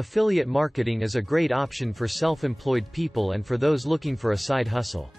Affiliate marketing is a great option for self-employed people and for those looking for a side hustle.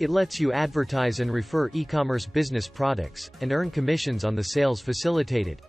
It lets you advertise and refer e-commerce business products, and earn commissions on the sales facilitated.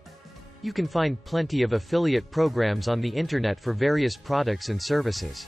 You can find plenty of affiliate programs on the internet for various products and services.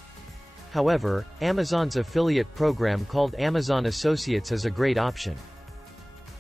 However, Amazon's affiliate program called Amazon Associates is a great option.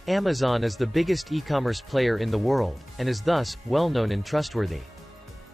Amazon is the biggest e-commerce player in the world, and is thus, well-known and trustworthy.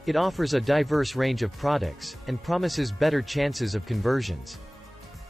It offers a diverse range of products, and promises better chances of conversions.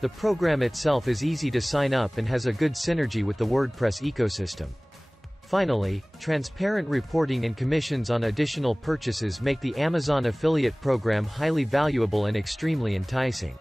The program itself is easy to sign up and has a good synergy with the WordPress ecosystem. Finally, transparent reporting and commissions on additional purchases make the Amazon affiliate program highly valuable and extremely enticing.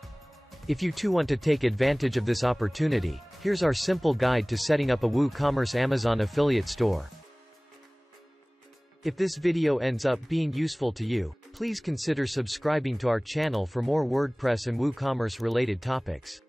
If you too want to take advantage of this opportunity, here's our simple guide to setting up a WooCommerce Amazon affiliate store. If this video ends up being useful to you, please consider subscribing to our channel for more WordPress and WooCommerce related topics.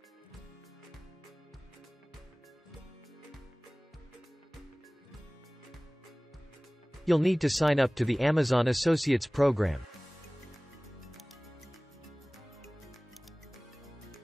You'll need to sign up to the Amazon Associates program.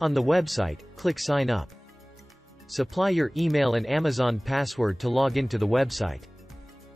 On the website, click Sign Up. Supply your email and Amazon password to log into the website.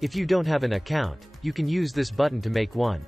If you don't have an account, you can use this button to make one.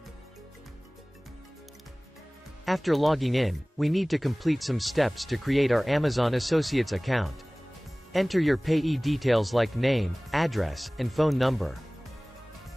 After logging in, we need to complete some steps to create our Amazon Associates account. Enter your payee details like name, address, and phone number.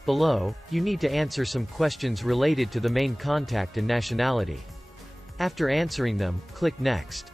Below, you need to answer some questions related to the main contact and nationality. After answering them, click Next.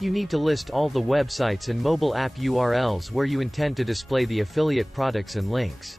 You need to list all the websites and mobile app URLs where you intend to display the affiliate products and links.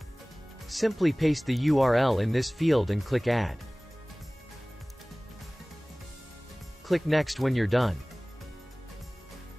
Simply paste the URL in this field and click Add. Click Next when you're done.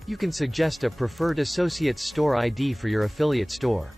You can suggest a preferred associate's store ID for your affiliate store.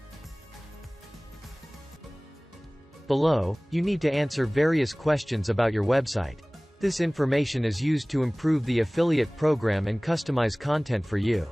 Below, you need to answer various questions about your website. This information is used to improve the affiliate program and customize content for you.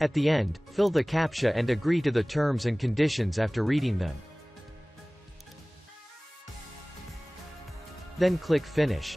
At the end, fill the CAPTCHA and agree to the terms and conditions after reading them. Then click Finish.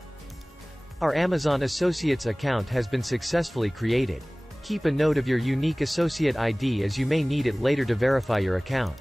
Our Amazon Associates account has been successfully created. Keep a note of your unique associate ID as you may need it later to verify your account.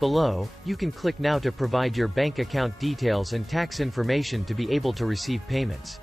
Below, you can click now to provide your bank account details and tax information to be able to receive payments.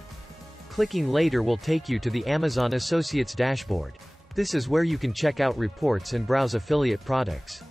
Clicking later will take you to the Amazon Associates dashboard. This is where you can check out reports and browse affiliate products.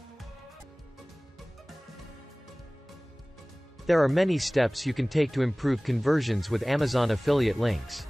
There are many steps you can take to improve conversions with Amazon affiliate links.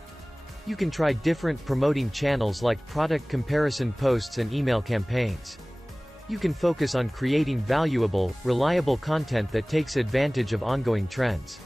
You can try different promoting channels like product comparison posts and email campaigns. You can focus on creating valuable, reliable content that takes advantage of ongoing trends.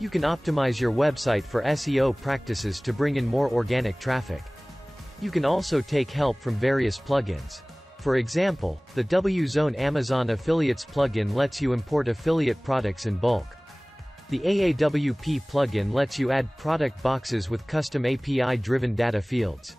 You can optimize your website for SEO practices to bring in more organic traffic. You can also take help from various plugins. For example, the WZone Amazon Affiliates plugin lets you import affiliate products in bulk. The AAWP plugin lets you add product boxes with custom API-driven data fields.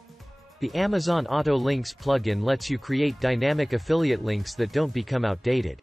The Amazon Auto Links plugin lets you create dynamic affiliate links that don't become outdated.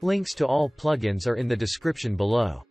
Links to all plugins are in the description below.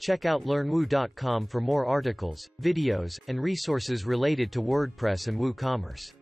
Check out learnwoo.com for more articles, videos, and resources related to WordPress and WooCommerce.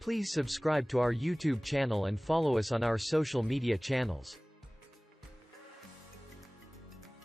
Please subscribe to our YouTube channel and follow us on our social media channels.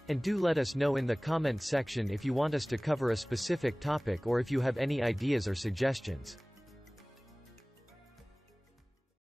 And do let us know in the comment section if you want us to cover a specific topic or if you have any ideas or suggestions.